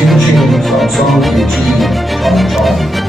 亲情沧桑的记忆，长长。